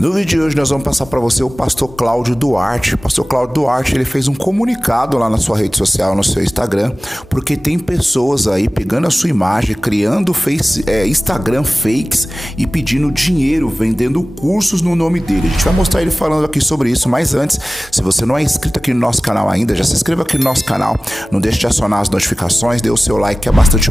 No vídeo de hoje nós vamos passar para você o pastor Cláudio Duarte. O pastor Cláudio Duarte ele fez um comunicado lá na sua rede social, no seu Instagram, porque tem pessoas aí pegando a sua imagem, criando face, é, Instagram fakes e pedindo dinheiro, vendendo cursos no nome dele. A gente vai mostrar ele falando aqui sobre isso, mas antes, se você não é inscrito aqui no nosso canal ainda, já se inscreva aqui no nosso canal. Não deixe de acionar as notificações, dê o seu like que é bastante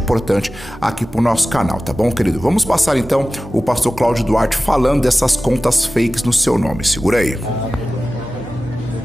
importante aqui pro nosso canal, tá bom, querido? Vamos passar então o pastor Cláudio Duarte falando dessas contas fakes fakes no seu nome. Segura aí.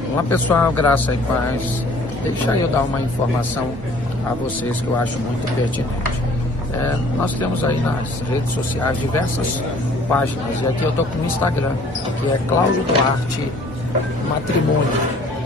Olá pessoal, graça e paz. Deixa eu dar uma informação a vocês que eu acho muito pertinente. É, nós temos aí nas redes sociais diversas páginas, e aqui eu estou com o Instagram, que é Cláudio Duarte Matrimônio.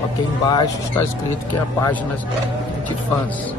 Aqui embaixo está escrito que é a página de fãs.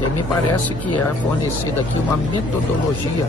E me parece que é fornecida aqui uma metodologia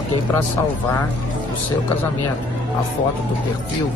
ok, para salvar o seu casamento a foto do perfil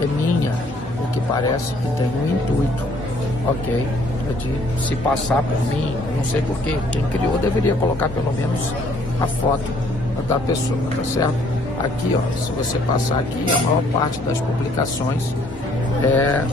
é minha, o que parece que tem um intuito, ok? É de se passar por mim, não sei porquê. Quem criou deveria colocar pelo menos a foto da pessoa, tá certo? Aqui, ó, se você passar aqui, a maior parte das publicações é,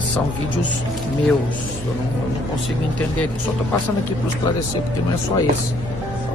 são vídeos meus. Eu não, eu não consigo entender. Só estou passando aqui para esclarecer, porque não é só esse,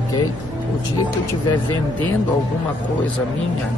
ok? O dia que eu estiver vendendo alguma coisa minha,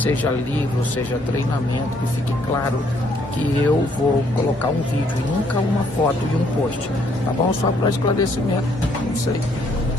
seja livro, seja treinamento, que fique claro que eu vou colocar um vídeo e nunca uma foto e um post, tá bom? Só para esclarecimento, não sei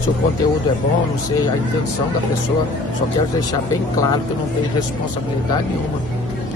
se o conteúdo é bom, não sei a intenção da pessoa, só quero deixar bem claro que eu não tenho responsabilidade nenhuma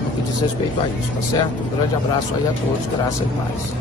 no que diz respeito a isso, tá certo? Um grande abraço aí a todos, graças e paz.